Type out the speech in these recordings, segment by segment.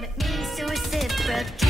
what it means to reciprocate.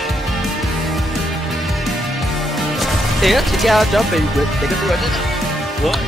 They actually got a jump in, but they can do it. What?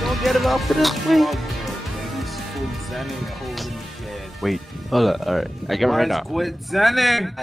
Don't get him off for this week. Wait, hold up. alright. I get right now. Quit Zenning!